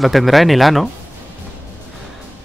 Lo tendrá en el ano.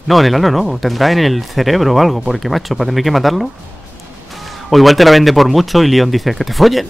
No, en el ano no. Tendrá en el cerebro o algo. Porque, macho, para tener que matarlo. O igual te la vende por mucho y Leon dice que te follen.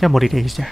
Ya moriréis ya.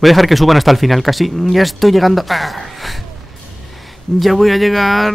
Voy a dejar que suban hasta el final casi. Ya estoy llegando. Ah. Ya voy a llegar.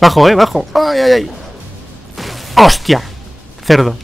Bajo, eh, bajo. ¡Ay, ay, ay! ¡Hostia! Cerdo.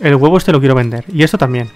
El huevo este lo quiero vender. Y esto también.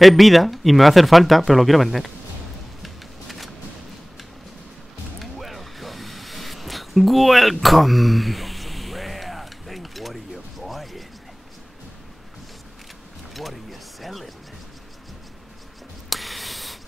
Es vida y me va a hacer falta, pero lo quiero vender. Welcome.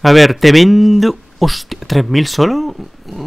A ver, te vendo... Hostia, ¿3.000 solo?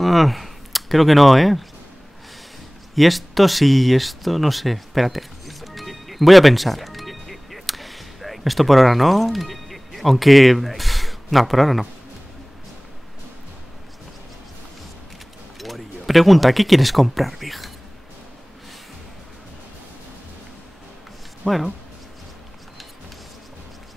Ah, creo que no, ¿eh? Y esto sí, esto no sé. Espérate. Voy a pensar. Esto por ahora no. Aunque... no, por ahora no. Pregunta, ¿qué quieres comprar, Big? Bueno.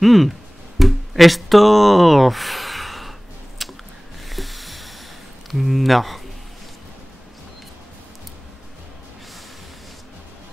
Mmm. Esto... No.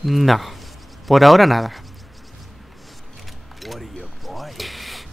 No. Por ahora nada.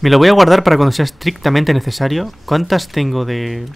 Me lo voy a guardar para cuando sea estrictamente necesario. ¿Cuántas tengo de...?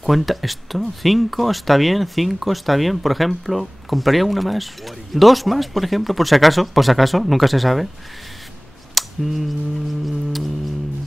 ¿Cuánta? ¿Esto? ¿Cinco? ¿Está bien? ¿Cinco? ¿Está bien? Por ejemplo, ¿compraría una más? ¿Dos más, por ejemplo? Por si acaso, por si acaso, nunca se sabe. Mm,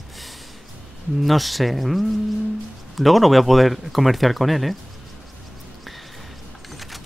no sé. Mm, luego no voy a poder comerciar con él, ¿eh?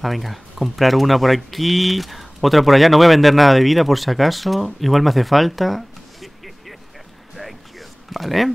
Ah, venga. Comprar una por aquí. Otra por allá. No voy a vender nada de vida por si acaso. Igual me hace falta. Vale.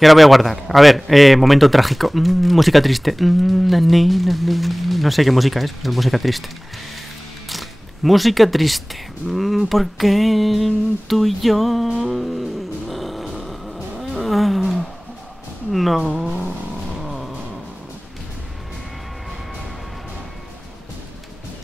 Y ahora voy a guardar. A ver, eh, momento trágico. Mm, música triste. no sé qué música es, pero es música triste. Música triste. Mm, Porque tú y yo... No...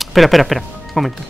Espera, espera, espera. Un momento.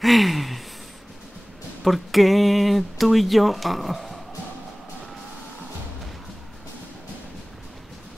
Porque tú y yo... Ah.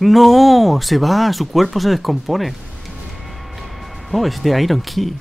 ¡No! Se va, su cuerpo se descompone. Oh, es de Iron Key.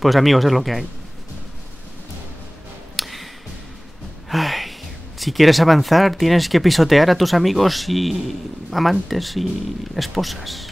Pues amigos, es lo que hay. Ay, si quieres avanzar, tienes que pisotear a tus amigos y amantes y esposas.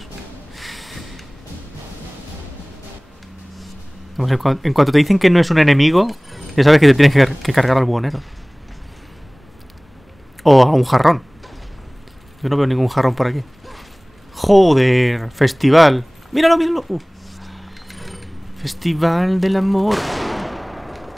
En cuanto te dicen que no es un enemigo, ya sabes que te tienes que, cargar al buhonero. O a un jarrón. Yo no veo ningún jarrón por aquí. Joder, festival. Míralo, míralo. Uh. Festival del amor.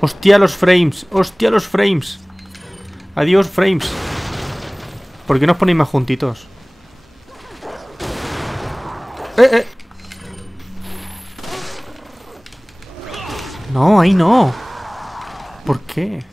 Hostia los frames. Hostia los frames. Adiós frames. ¿Por qué nos ponéis más juntitos? Eh, eh. No, ahí no. ¿Por qué?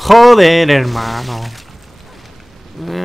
Joder, hermano.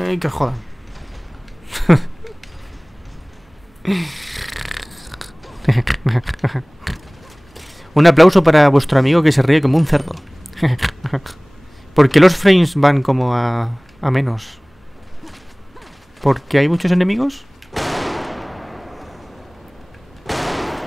Ay, que jodan. un aplauso para vuestro amigo que se ríe como un cerdo. ¿Por qué los frames van como a, a menos? ¿Porque hay muchos enemigos?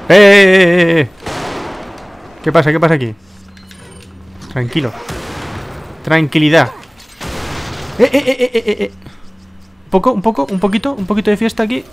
¡Eh! eh, eh, eh ¿Qué pasa? ¿Qué pasa aquí? Tranquilo. Tranquilidad. ¡Eh, eh, eh, eh, eh! eh! Un poco, un poco, un poquito, un poquito de fiesta aquí.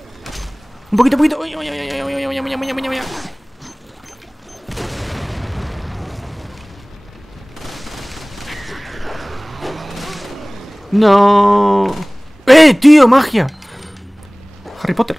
Un poquito, un poquito. No. ¡Eh, tío! ¡Magia! Harry Potter.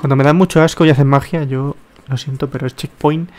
Cuando me dan mucho asco y hacen magia, yo lo siento, pero es checkpoint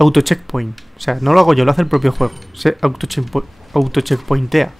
auto checkpoint. O sea, no lo hago yo, lo hace el propio juego. Se auto, checkpo- auto checkpointea.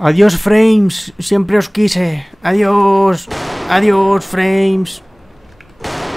Adiós, frames. Siempre os quise. Adiós. Adiós, frames.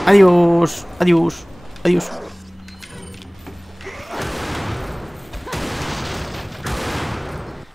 Adiós. Adiós. Adiós.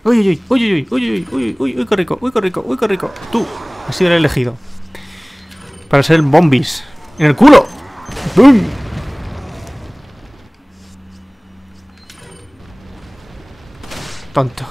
Uy, uy, uy, uy, uy, uy, uy, uy, uy, uy, qué rico, uy, qué rico, uy, qué rico. Tú, has sido el elegido. Para ser bombis. ¡En el culo! ¡Bum! Tonto.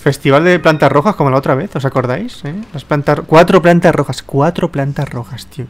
Festival de plantas rojas como la otra vez, ¿os acordáis? eh? Las plantas... Cuatro plantas rojas, cuatro plantas rojas, tío.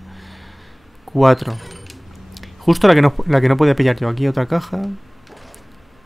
Cuatro. Justo la que no, la que no podía pillar yo. Aquí otra caja.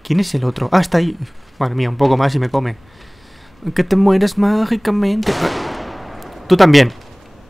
¿Quién es el otro? Ah, está ahí. Madre mía, un poco más y me come. Que te mueres mágicamente. Ah. Tú también.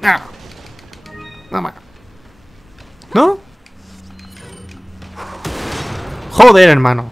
Ah. Mamá. ¿No? Joder, hermano.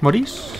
¿Morís?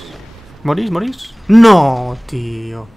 ¿Morís? ¿Morís? No, tío.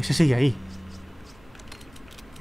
Ese sigue ahí.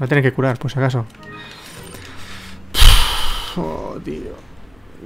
Va a tener que curar, por si acaso. Oh, tío.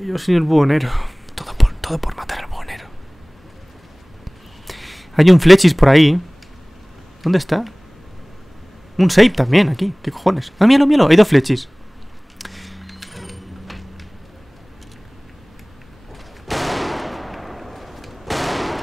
Yo soy el buhonero. Todo por, todo por matar. Hay un flechis por ahí. ¿Dónde está? Un save también aquí. ¿Qué cojones? Ah, míralo, míralo. Hay dos flechis.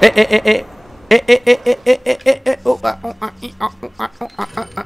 Eh, eh, eh, eh. Eh, eh, eh, eh, eh, eh, eh.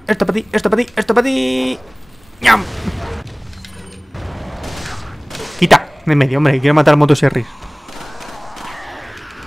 Esto para ti, esto para ti, esto para ti. ¡Ñam! Quita, de medio, hombre, quiero matar al motosierri.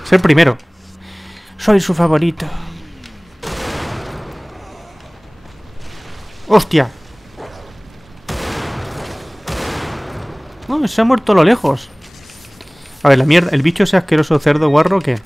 Ser primero. Soy su favorito. ¡Hostia! No, se ha muerto a lo lejos. A ver, la mierda. El bicho ese asqueroso cerdo guarro, ¿qué?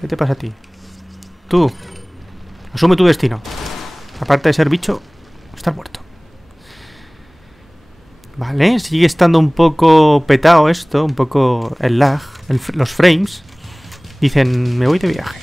¿Qué te pasa a ti? Tú. Asume tu destino. Aparte de ser bicho, estar muerto. Vale, sigue estando un poco petado esto, un poco el lag, el los frames. Dicen, me voy de viaje.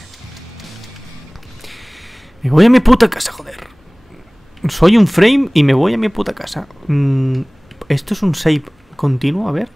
Me voy a mi puta casa, joder. Soy un frame y me voy a mi puta casa. Mm, Esto es un save continuo, a ver.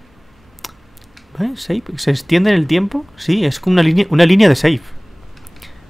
¿Eh? ¿Save? ¿Se extiende en el tiempo? Sí, es como una línea, una línea de save.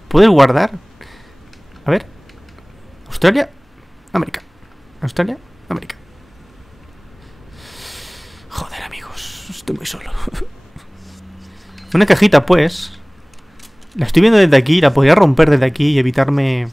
¿Puedes guardar? A ver. Australia, América. Australia, América. Joder, amigos. Estoy muy solo. Una cajita, pues. La estoy viendo desde aquí. La podría romper desde aquí y evitarme...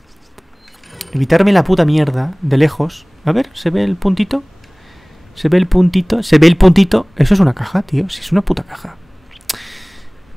Evitarme la puta mierda de lejos. A ver, ¿se ve el puntito? ¿Se ve el puntito? ¿Se ve el puntito? Eso es una caja, tío. Si es una puta caja.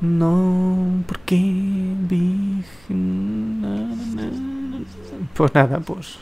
No, ¿por qué? Big- na, na, na. Pues nada, pues...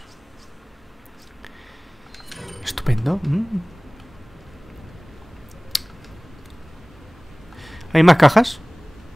Estupendo. mm. ¿Hay más cajas?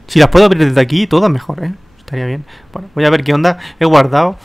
Si las puedo abrir desde aquí, todas mejor, ¿eh? Estaría bien. Bueno, voy a ver qué onda. He guardado.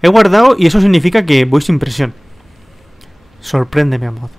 He guardado y eso significa que voy sin presión. Sorpréndeme a modo.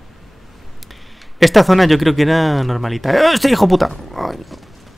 Esta zona yo creo que era normalita. ¡Eh, ¡Este hijo puta!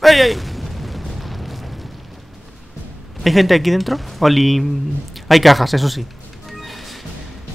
¡Ay, ay! ¿Hay gente aquí dentro? Oli. Hay cajas, eso sí.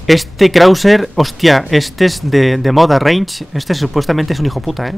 Este Krauser, hostia, este es de, de moda range. Este supuestamente es un hijo puta, ¿eh?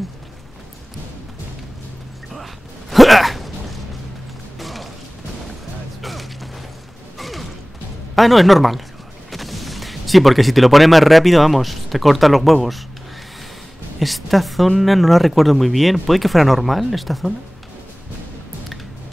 Ah, no, es normal. Sí, porque si te lo pones más rápido, vamos, te cortan los huevos. Esta zona no la recuerdo muy bien. ¿Puede que fuera normal esta zona?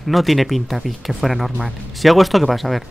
No tiene pinta, vi, que fuera normal. Si hago esto, ¿qué pasa? A ver.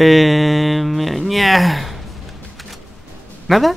Ña. ¿Nada?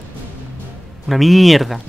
Una mierda.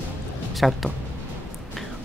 Exacto.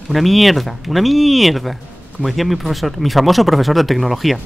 Una mierda. Una mierda. Como decía mi profesor, mi famoso profesor de tecnología.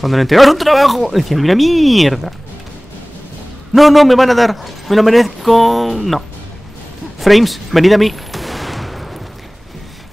Cuando le entregaba un trabajo, decía, una mierda. No, no, me van a dar. Me lo merezco. No. Frames, venid a mí.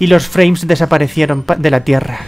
Y los frames desaparecieron pa- de la Tierra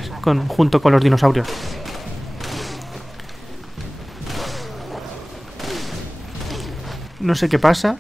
junto con los dinosaurios. No sé qué pasa.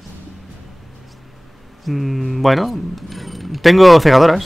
Mm, bueno, tengo cegadoras.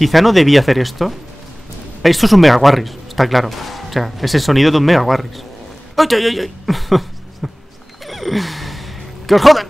Quizá no debía hacer esto. Esto es un Mega Warris, está claro. O sea, es el sonido de un Mega Warris. ¡Ay, ay, ay, ay! ¡Que os jodan!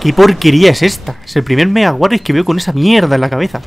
¿Qué porquería es esta? Es el primer Mega Warriors que veo con esa mierda en la cabeza.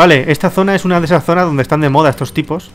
Vale, esta zona es una de esas zonas donde están de moda estos tipos.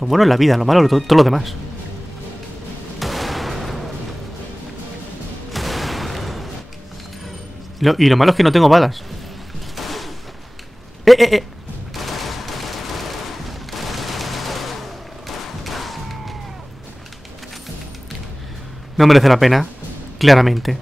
Lo bueno es la vida, lo malo es todo, lo demás. y lo malo es que no tengo balas. ¡Eh, eh, eh! No merece la pena, claramente.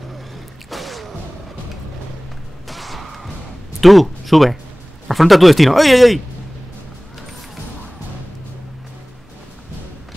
Tú, sube. Afronta tu destino. ¡Ay, ay, ay!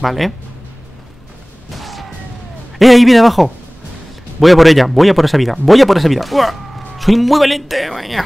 Vale. ¡Eh, hay vida abajo! Voy a por ella, voy a por esa vida, voy a por esa vida. Soy muy valiente, vaya.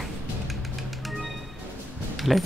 Vale.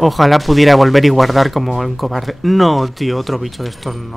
Ojalá pudiera volver y guardar como un cobarde. No, tío, otro bicho de estos no.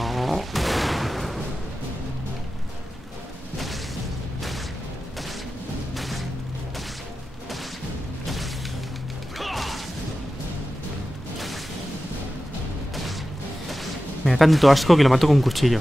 Me da tanto asco que lo mato con un cuchillo.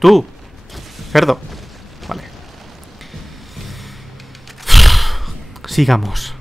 ¡Tú! Cerdo. Sigamos.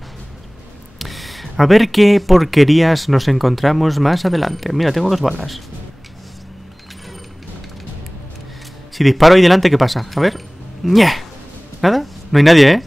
A ver qué porquerías nos encontramos más adelante. Mira, tengo dos balas. Si disparo ahí delante, ¿qué pasa? A ver. ¿Nada? No hay nadie, ¿eh?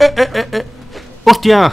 ¡Eh, eh, hostia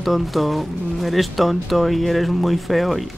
tonto. Eres tonto y eres muy feo y...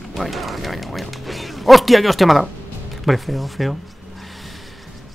¡Hostia, qué hostia me ha dado! Hombre, feo, feo.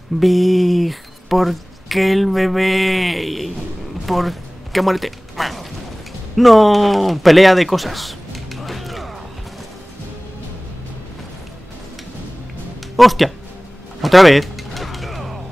Big... ¿Por qué el bebé? ¿Por qué muerte? No, pelea de cosas. ¡Hostia! Otra vez.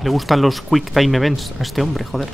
Le gustan los quick time events a este hombre, joder.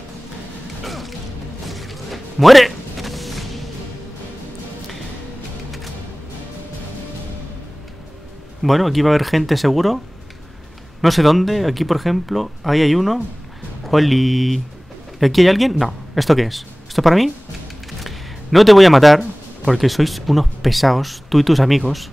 ¡Muere! Bueno, aquí va a haber gente seguro. No sé dónde. Aquí, por ejemplo, ahí hay uno. Oli. ¿Aquí hay alguien? No. ¿Esto qué es? ¿Esto para mí? No te voy a matar, porque sois unos pesados, tú y tus amigos.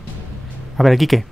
A ver, ¿aquí qué?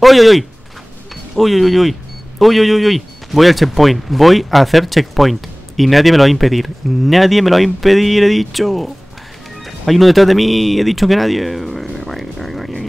¡Uy, uy, uy! ¡Uy, uy, uy, uy! ¡Uy, uy, uy, uy! Voy al checkpoint. Voy a hacer checkpoint. Y nadie me lo va a impedir. Nadie me lo va a impedir, he dicho. Hay uno detrás de mí. He dicho que nadie.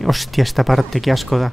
Hostia, esta parte, qué asco da.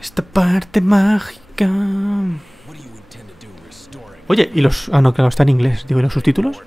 Esta parte mágica. Oye, y los... Ah, no, claro, está en inglés. Digo, ¿y los subtítulos?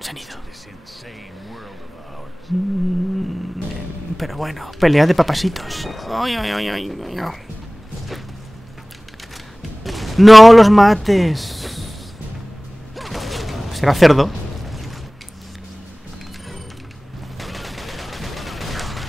Se han ido. Mm, pero bueno, pelea de papasitos. Ay, ay, ay, ay, No los mates. Será cerdo.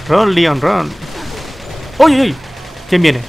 Ron, Leon, Ron. ¡Uy, uy! ¿Quién viene?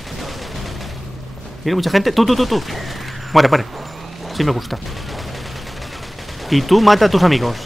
Viene mucha gente. Tú, tú, tú, tú. Muere, muere. Sí me gusta. Y tú mata a tus amigos.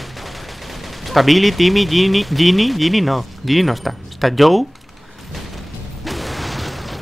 Está Billy, Timmy, Ginny. Ginny, Ginny no. Ginny no está. Está Joe.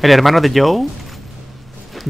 El hermano de Joe.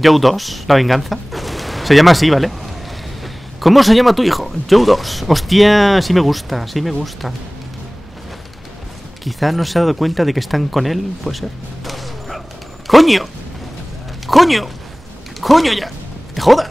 Joe 2, la venganza. Se llama así, ¿vale? ¿Cómo se llama tu hijo? Joe 2. Hostia, sí me gusta, sí me gusta. Quizá no se ha dado cuenta de que están con él, puede ser. ¡Coño! ¡Coño! ¡Coño ya! ¡Te jodan!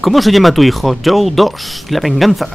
¿Cómo se llama tu hijo? Joe 2, la venganza.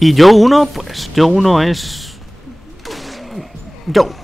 Y Joe 1, pues Joe 1 es... Joe.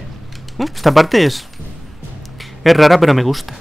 Mm, esta parte es... Es rara, pero me gusta.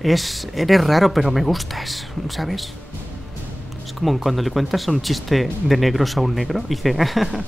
Es... Eres raro, pero me gustas, ¿sabes? como cuando le cuentas un chiste de negros a un negro y dice,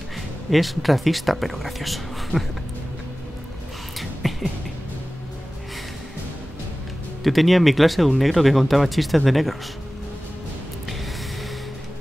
es racista pero gracioso. Yo tenía en mi clase un negro que contaba chistes de negros.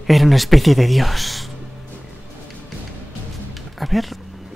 Era una especie de dios. Ver,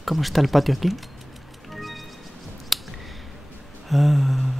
¿cómo está el patio aquí? Ah,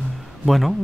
bueno.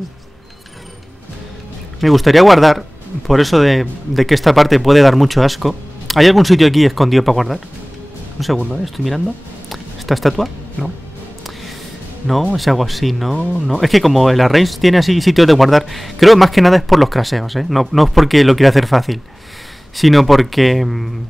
Me gustaría guardar, por eso de, que esta parte puede dar mucho asco. ¿Hay algún sitio aquí escondido para guardar? Un segundo, ¿eh? estoy mirando. ¿Esta estatua? No. No, es algo así, no, no. Es que como el Arrange tiene así sitios de guardar, creo más que nada es por los craseos, ¿eh? No, no es porque lo quiera hacer fácil, sino porque mm,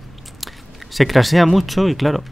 se crasea mucho y claro,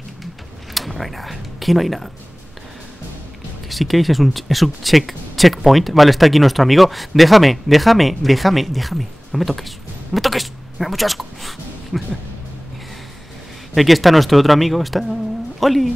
no hay nada. Aquí no hay nada. Que sí que es, es un, es un check, checkpoint. Vale, está aquí nuestro amigo. Déjame, déjame, déjame, déjame. No me toques, no me toques. Me da mucho asco. y aquí está nuestro otro amigo. Está... ¡Oli!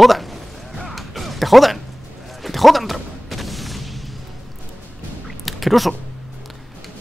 ¡Jodan! ¡Te jodan! ¡Que te jodan ¡Queroso!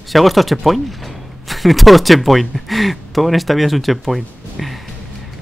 Si hago estos checkpoint Todo es checkpoint Todo en esta vida es un checkpoint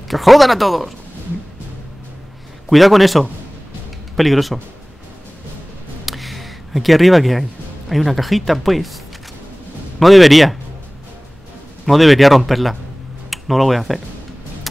¡Que jodan a todos! Cuidado con eso Peligroso Aquí arriba ¿qué hay? Hay una cajita pues No debería No debería romperla No lo voy a hacer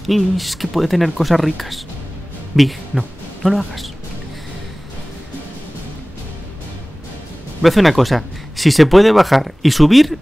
y es que puede tener cosas ricas Big, no, no lo hagas Voy a hacer una cosa. Si se puede bajar y subir,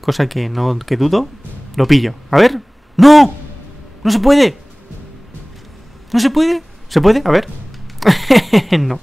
cosa que no que dudo, lo pillo. A ver. ¡No! ¡No se puede! ¿No se puede? ¿Se puede? A ver. no.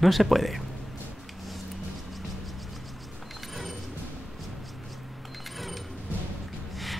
no se puede.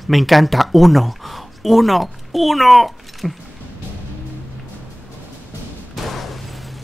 Me encanta. Uno. Uno. Uno.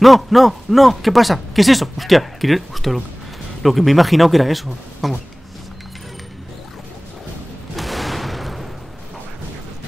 No, no, no, ¿qué pasa? ¿Qué es eso? Hostia, hostia lo, que me he imaginado que era eso. Vamos.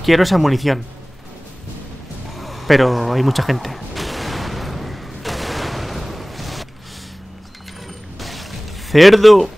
Quiero esa munición. Pero hay mucha gente. Cerdo.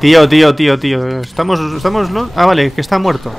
Tío, tío, tío, tío. Estamos, estamos... Ah, vale, que está muerto.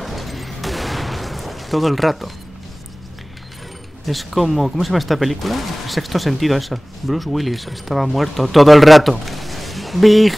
Todo el rato. Es como... ¿Cómo se llama esta película? El sexto sentido eso. Bruce Willis estaba muerto todo el rato. Big.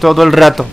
Todo el rato.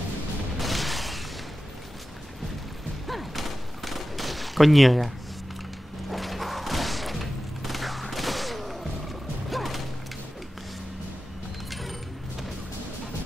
Coño ya.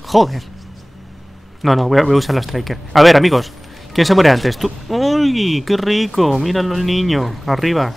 Joder. No, no, voy a, voy a usar la Striker. A ver, amigos. ¿Quién se muere antes? Tú. ¡Uy! ¡Qué rico! Míralo el niño. Arriba.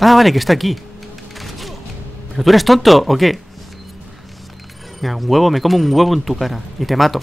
Ah, vale, que está aquí. ¿Pero tú eres tonto o qué? Mira, un huevo, me como un huevo en tu cara y te mato.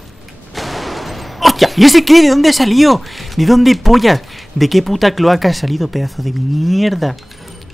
¡Hostia! ¿Y ese qué? ¿De dónde ha salido? ¿De dónde pollas? ¿De qué puta cloaca has salido, pedazo de mierda?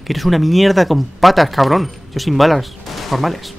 Que eres una mierda con patas, cabrón. Yo sin balas normales.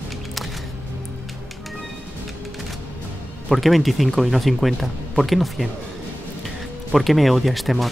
¿Por qué 25 y no 50? ¿Por qué no 100? ¿Por qué me odia este mod?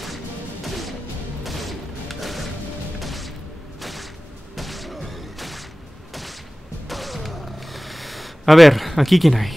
A ver, aquí quién hay.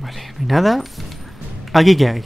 Vale, no hay nada. Aquí qué hay.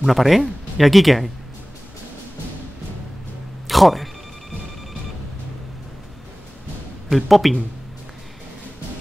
Una pared. ¿Y aquí qué hay? Joder. El popping.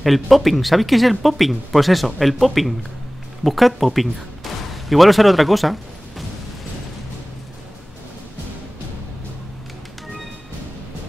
El popping. ¿Sabéis qué es el popping? Pues eso, el popping. Buscad popping. Igual os haré otra cosa.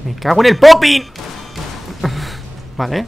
Me cago en el popping. vale.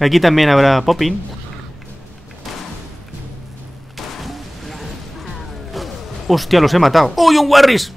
Aquí también habrá popping. Hostia, los he matado. ¡Uy, un Warris!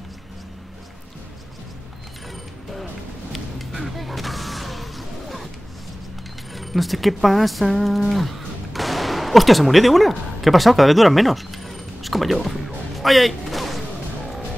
No sé qué pasa. ¡Hostia, se murió de una! ¿Qué ha pasado? Cada vez duran menos. Es como yo. ¡Ay, ay!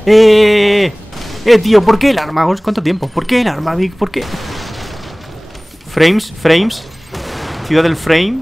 ¡Eh! ¡Eh, tío! ¿Por qué el arma? ¿Cuánto tiempo? ¿Por qué el arma, Vic? ¿Por qué? Frames, frames. Ciudad del frame.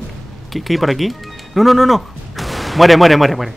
¿Qué, hay por aquí? No, no, no, no. Muere, muere, muere, muere.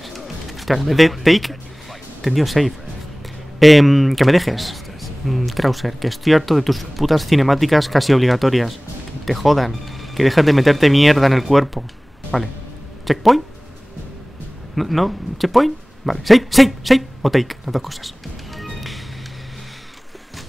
Hostia, en vez de take, tendió save. Eh, que me dejes. Mm, Krauser, que estoy harto de tus putas cinemáticas casi obligatorias. Que te jodan. Que dejas de meterte mierda en el cuerpo. Vale. ¿Checkpoint? No ¿Checkpoint? Vale. Save, save, save. O take. Las dos cosas.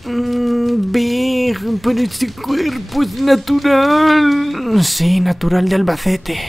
Mm, Big, pero ese cuerpo es natural. Sí, natural de Albacete.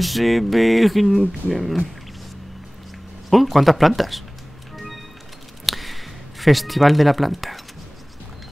Sí, Big. Uh, ¿Cuántas plantas? Festival de la planta.